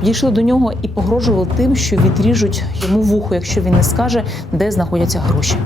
Підійшли до нього і погрожували тим, що відріжуть йому вухо, якщо він не скаже, де знаходяться гроші.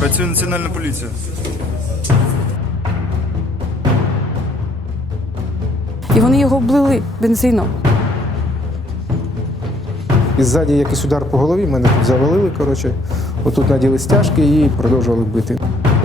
Працює національна поліція. І вони його облили бензином. І ззаді якийсь удар по голові, мене тут завалили, коротше. Отут наділи стяжки і продовжували бити.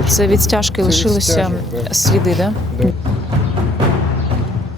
Це від стяжки лишилися сліди, да?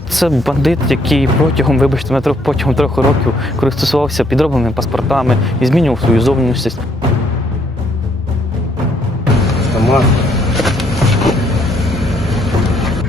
Це бандит, який протягом, вибачте, мене, трох- протягом трьох років користувався підробленими паспортами і змінював свою зовнішність.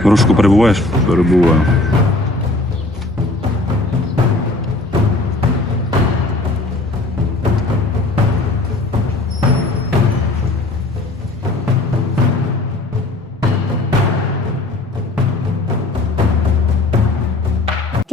В розшуку перебуваєш? Перебуваю.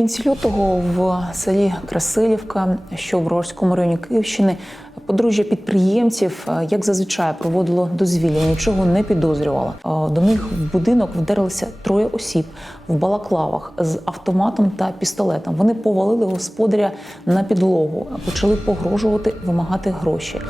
Кінці лютого в селі Красилівка, що в Рожському районі Київщини, подружжя підприємців, е, як зазвичай, проводило дозвілля, нічого не підозрювало. Е, До них в будинок вдарилися троє осіб в балаклавах з автоматом та пістолетом. Вони повалили господаря на підлогу, почали погрожувати, вимагати гроші.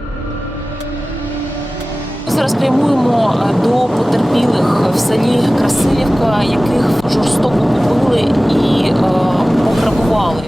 Зараз прямуємо е, до потерпілих в селі Красилівка, яких жорстоко побили і пограбували.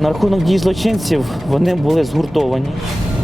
На рахунок дій злочинців вони були згуртовані,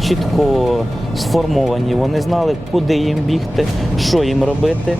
чітко сформовані. Вони знали, куди їм бігти, що їм робити.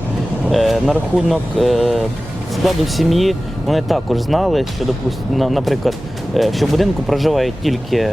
Е, На рахунок е, складу сім'ї вони також знали, що, допустим, наприклад, е, що в будинку проживає тільки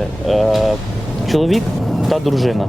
чоловік та дружина.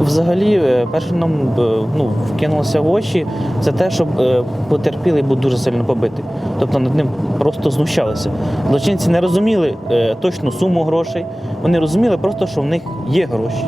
Взагалі, е, перше нам е, ну, вкинулося в очі, це те, щоб е, потерпілий був дуже сильно побитий. Тобто над ним просто знущалися. Злочинці не розуміли точну суму грошей, вони розуміли просто, що в них є гроші.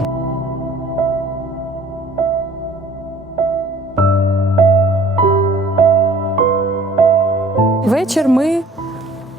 Вечір ми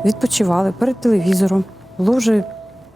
відпочивали перед телевізором. Було вже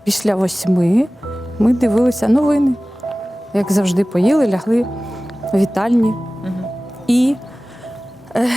після восьми. Ми дивилися новини. Як завжди, поїли, лягли в вітальні і е,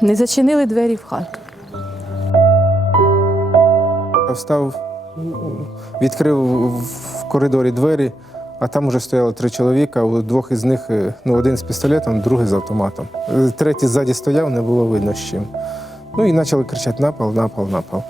не зачинили двері в хату. Встав, відкрив в коридорі двері, а там вже стояло три чоловіка. У двох із них е, ну, один з пістолетом, другий з автоматом. Е, Третій ззаді стояв, не було видно з чим. Ну і почали кричати напал, напал, напал.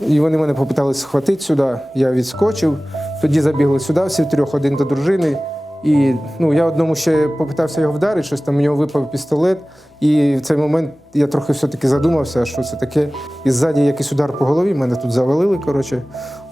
І вони мене попитались схватити сюди. Я відскочив. Тоді забігли сюди, всі трьох, один до дружини. І ну, я одному ще попитався його вдарити, щось там у нього випав пістолет. І в цей момент я трохи все-таки задумався, що це таке. І ззаді якийсь удар по голові, мене тут завалили. Коротше,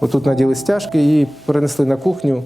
отут наділи стяжки і перенесли на кухню,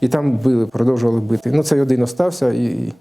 і там били, продовжували бити. Ну, цей один остався і,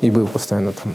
і бив постійно там.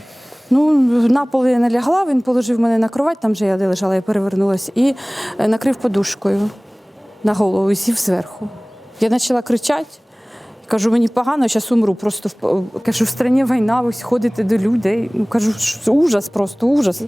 Ну, на пол я не лягла, він положив мене на кровать, там же я лежала, я перевернулася, і е, накрив подушкою на голову сів зверху. Я почала кричати. Кажу, мені погано, зараз умру. Просто в- кажу, в країні війна, ви ходите до людей. Ну, кажу, «Що- ужас, просто ужас.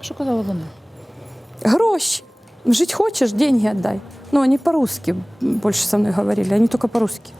Що казали вони? Гроші. Жить хочешь, деньги отдай. Ну, они по-русски больше со мной говорили, они только по-русски.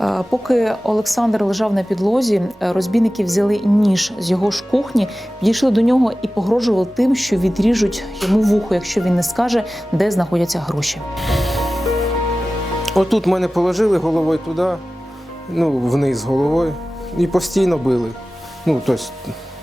Е, Поки Олександр лежав на підлозі, е, розбійники взяли ніж з його ж кухні, підійшли до нього і погрожували тим, що відріжуть йому вухо, якщо він не скаже, де знаходяться гроші. Отут мене положили головою туди, ну, вниз головою, і постійно били. Ну, тобто,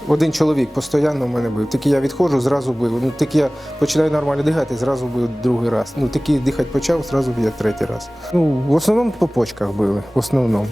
один чоловік постійно в мене бив. Тільки я відходжу, зразу бив. Ну, тільки я починаю нормально дихати, зразу бив другий раз. Ну, тільки дихати почав, зразу б'є третій раз. Ну, в основному по почках били, в основному.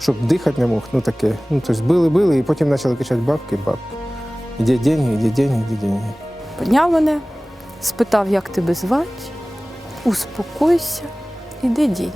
Щоб дихати не мог, ну таке. Ну, тобто били, били, і потім почали кричати бабки, бабки. Де деньги, де деньги, де деньги. Підняв мене, спитав, як тебе звати, успокойся, і де деньги.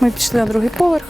Ми пішли на другий поверх.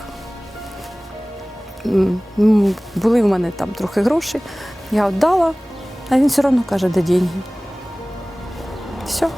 Були в мене там трохи грошей. Я віддала, а він все одно каже, де деньги. Все.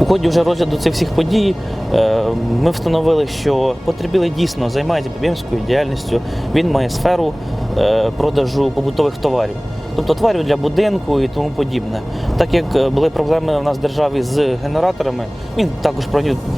У ході вже розгляду цих всіх подій е, ми встановили, що потерпілий дійсно займається підприємською діяльністю. Він має сферу е, продажу побутових товарів. Тобто тварів для будинку і тому подібне. Так як е, були проблеми в нас в державі з генераторами, він також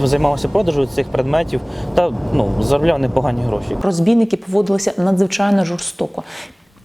займався продажем цих предметів та ну, заробляв непогані гроші. Розбійники поводилися надзвичайно жорстоко.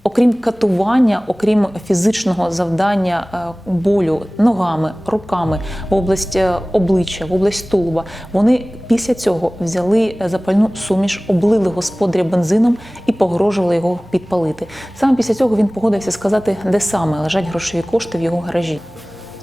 Окрім катування, окрім фізичного завдання е, болю ногами, руками в область е, обличчя, в область тулуба, вони після цього взяли е, запальну суміш, облили господаря бензином і погрожували його підпалити. Саме після цього він погодився сказати, де саме лежать грошові кошти в його гаражі.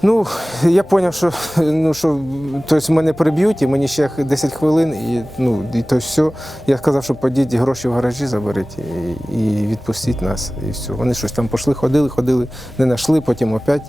Ну, я зрозумів, що, ну, що тобто мене приб'ють, і мені ще 10 хвилин, і, ну, і то все. Я сказав, що подіть гроші в гаражі заберіть і, і відпустіть нас. І все. Вони щось там пішли, ходили, ходили, не знайшли, потім опять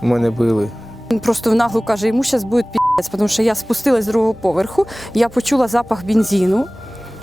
мене били. Він просто в наглу каже, йому зараз буде пі***ць, тому що я спустилась з другого поверху, я почула запах бензину.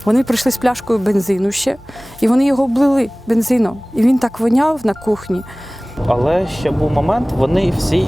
Вони прийшли з пляшкою бензину ще, і вони його облили бензином. І він так воняв на кухні. Але ще був момент, вони всі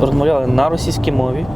розмовляли на російській мові,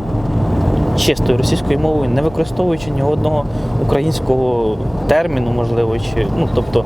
чистою російською мовою, не використовуючи ні одного українського терміну, можливо, чи ну тобто,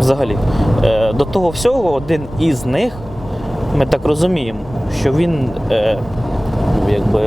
взагалі. Е, До того всього, один із них, ми так розуміємо, що він е, ну, якби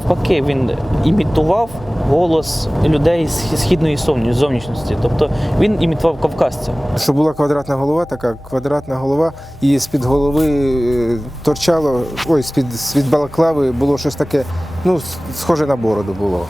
навпаки, він імітував голос людей з східної зовні- зовнішності. Тобто він імітував кавказця. Що була квадратна голова, така квадратна голова, і з-під голови е, торчало, ой, з-під, з-під балаклави було щось таке, ну, схоже на бороду було.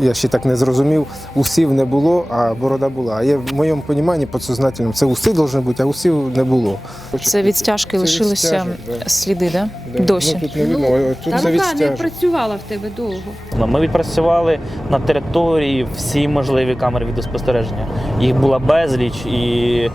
Я ще так не зрозумів, усів не було, а борода була. А я в моєму розумінні підсознательному, це уси повинні бути, а усів не було. Це від стяжки лишилися да. сліди, да? Да. Досі. Ну, тут не видно, а тут це від стяжок. працювала в тебе довго. Ну, Ми відпрацювали на території всі можливі камери відеоспостереження. Їх була безліч і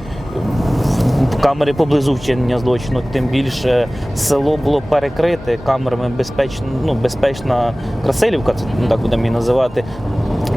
камери поблизу вчинення злочину, тим більше село було перекрите камерами безпечно, ну, безпечна Красилівка, це ну, так будемо її називати.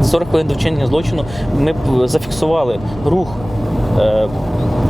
40 хвилин до вчинення злочину ми зафіксували рух. е,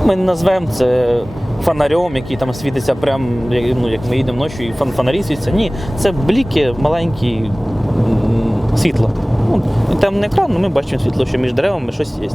Ми назвемо це фонарем, який там світиться прямо, як- ну, як ми їдемо ночі, і фон- фонарі світяться. Ні, це бліки маленькі м, світла. Ну, темний екран, ну, ми бачимо світло, що між деревами щось є.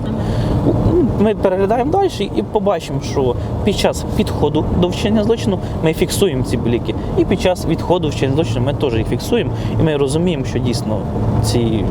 Ну, Ми переглядаємо далі і побачимо, що під час підходу до вчинення злочину ми фіксуємо ці бліки. І під час відходу вчинення злочину ми теж їх фіксуємо. І ми розуміємо, що дійсно ці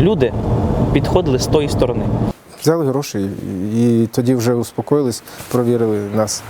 люди підходили з тої сторони. Взяли гроші і, і тоді вже успокоїлись, провірили нас.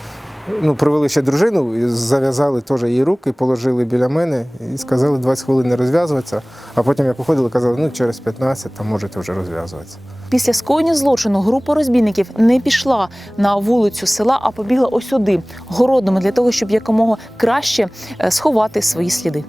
Ну, провели ще дружину, і зав'язали теж її руки, положили біля мене і сказали 20 хвилин не розв'язуватися. А потім, як уходили, казали, ну через 15 там можете вже розв'язуватися. Після скоєння злочину група розбійників не пішла на вулицю села, а побігла ось сюди, городами, для того, щоб якомога краще е, сховати свої сліди.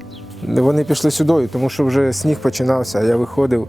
Вони пішли сюди, тому що вже сніг починався, а я виходив,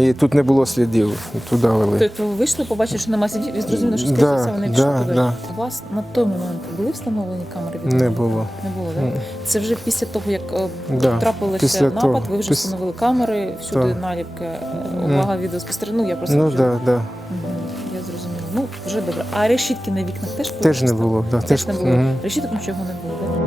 і тут не було слідів. Туди вели. Тобто ви вийшли, побачили, що немає слідів, і зрозуміли, що скоріше все вони пішли туди. У вас на той момент були встановлені камери? Не було. Не було, так? Це вже після того, як е, Да, трапилося після напад, того. ви вже Піс- встановили камери, всюди Так. наліпки, е, увага відеоспостереження. Ну, я просто Ну вже... да, да. Мгм, я зрозуміла. Ну, вже добре. А решітки на вікнах теж були? теж не було. Да, Теж не було. Мгм. Решіток нічого не було, так?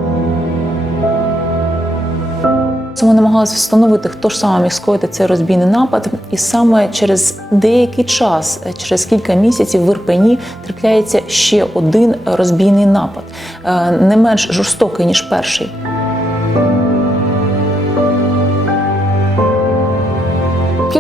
Ми намагалися встановити, хто ж саме міг скоїти цей розбійний напад, і саме через деякий час, е, через кілька місяців в Ірпені трапляється ще один розбійний напад, е, не менш жорстокий ніж перший.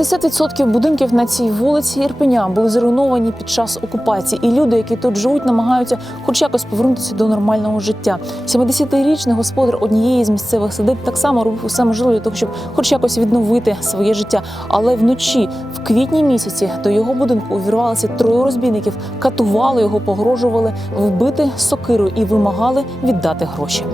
50% будинків на цій вулиці Ірпеня були зруйновані під час окупації, і люди, які тут живуть, намагаються хоч якось повернутися до нормального життя. 70-річний господар однієї з місцевих садиб так само робив усе можливе для того, щоб хоч якось відновити своє життя. Але вночі, в квітні місяці, до його будинку увірвалися троє розбійників, катували його, погрожували вбити сокирою і вимагали віддати гроші.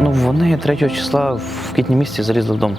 Ну, вони 3 числа в квітні місяці залізли в дом.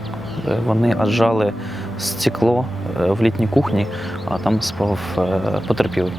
Е, Вони аджали стекло е, в літній кухні, а там спав е, потерпілий.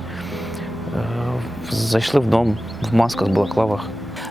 Зайшли в дом в масках, балаклавах.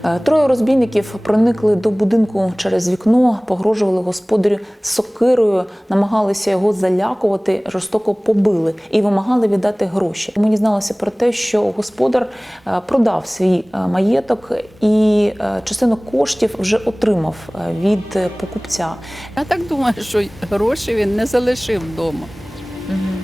Е, Троє розбійників проникли до будинку через вікно, погрожували господарю сокирою, намагалися його залякувати, жорстоко побили і вимагали віддати гроші. Ми дізналися про те, що господар е, продав свій е, маєток і частину коштів вже отримав від покупця. Я так думаю, що гроші він не залишив вдома.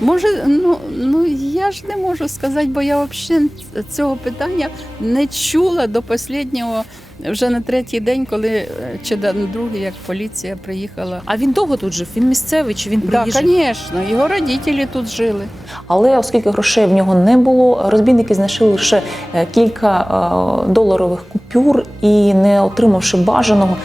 Може, ну, ну я ж не можу сказати, бо я взагалі цього питання не чула до останнього, вже на третій день, коли е, чи на другий, як поліція приїхала. А він довго тут жив? Він місцевий чи він Так, приїжджав? звісно, його родителі тут жили. Але оскільки грошей в нього не було, розбійники знайшли лише е, кілька е, доларових купюр і, не отримавши бажаного,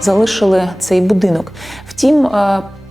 залишили цей будинок. Втім,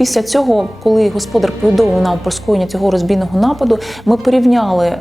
після цього, коли господар повідомив нам про скоєння цього розбійного нападу, ми порівняли е,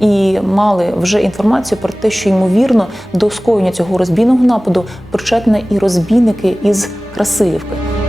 і мали вже інформацію про те, що ймовірно до скоєння цього розбійного нападу причетні і розбійники із Красилівки.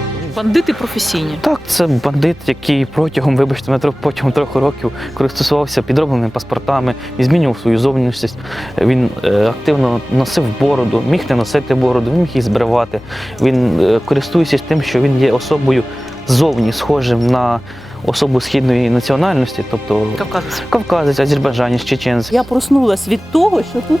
Бандити професійні. Так, це бандит, який протягом, вибачте, мене, трохи- протягом трьох років користувався підробленими паспортами, він змінював свою зовнішність. Він е, активно носив бороду, міг не носити бороду, він міг її збривати. Він е, користуючись тим, що він є особою зовні схожим на особу східної національності, тобто Кавказець. кавказець, азербайджанець, чеченець. Я проснулась від того, що тут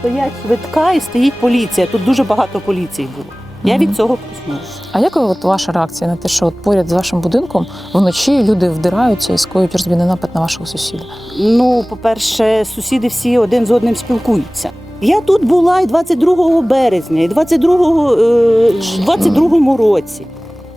стоять швидка і стоїть поліція. Тут дуже багато поліції було. Я від цього проснулася. А яка от ваша реакція на те, що от поряд з вашим будинком вночі люди вдираються і скоюють розбійний напад на вашого сусіда? Ну, по-перше, сусіди всі один з одним спілкуються. Я тут була і 22 березня, і 22, е, в 22 році.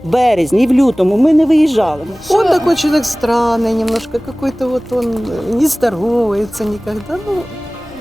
В березні і в лютому ми не виїжджали. Он такой человек странный немножко, какой-то вот он не здоровается никогда. Ну,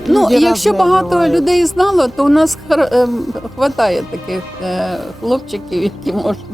Ну, люди якщо багато бывают. людей знало, то у нас хр ем, хватає таких е, хлопчиків, які можуть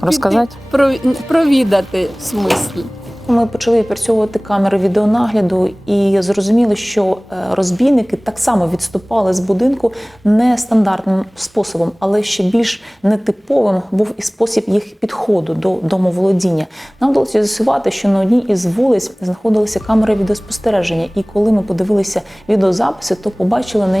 Розказати? пров- провідати смислі. Ми почали відпрацьовувати камери відеонагляду і зрозуміли, що е, розбійники так само відступали з будинку не стандартним способом, але ще більш нетиповим був і спосіб їх підходу до домоволодіння. Нам вдалося з'ясувати, що на одній із вулиць знаходилися камери відеоспостереження, і коли ми подивилися відеозаписи, то побачили на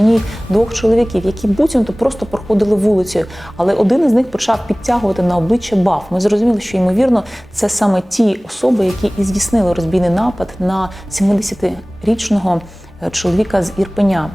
ній двох чоловіків, які буцімто просто проходили вулицею. Але один із них почав підтягувати на обличчя баф. Ми зрозуміли, що ймовірно це саме ті особи, які і здійснили розбійний напад на 70-річного е, чоловіка з Ірпеня.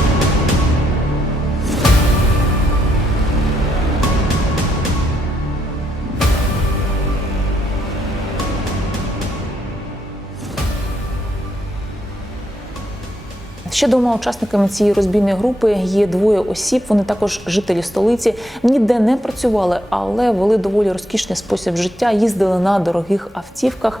Ще двома учасниками цієї розбійної групи є двоє осіб. Вони також жителі столиці. Ніде не працювали, але вели доволі розкішний спосіб життя. Їздили на дорогих автівках.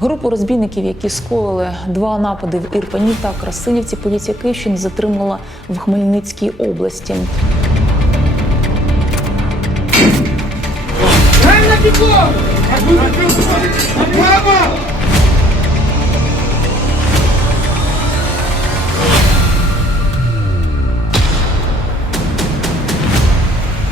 Групу розбійників, які скоїли два напади в Ірпені та Красилівці, поліція Київщини затримала в Хмельницькій області.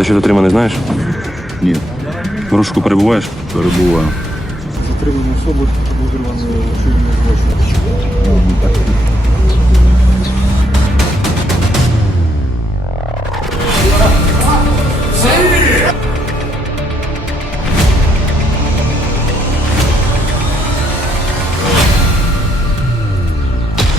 Ти що дотриманий знаєш? Ні. В розшуку перебуваєш? Перебуваю. Е,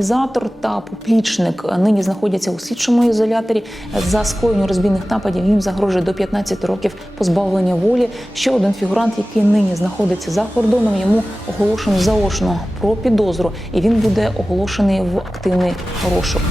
Організатор та поплічник нині знаходяться у слідчому ізоляторі. За скоєння розбійних нападів їм загрожує до 15 років позбавлення волі. Ще один фігурант, який нині знаходиться за кордоном, йому оголошено заочно про підозру, і він буде оголошений в активний розшук.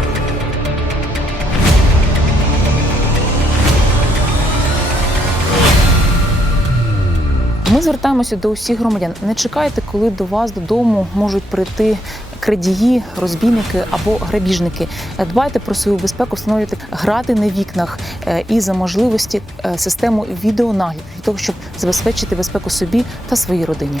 Звертаємося до усіх громадян. Не чекайте, коли до вас додому можуть прийти крадії, розбійники або грабіжники. Дбайте про свою безпеку, встановлюйте грати на вікнах е, і за можливості е, систему відеонагляду для того, щоб забезпечити безпеку собі та своїй родині.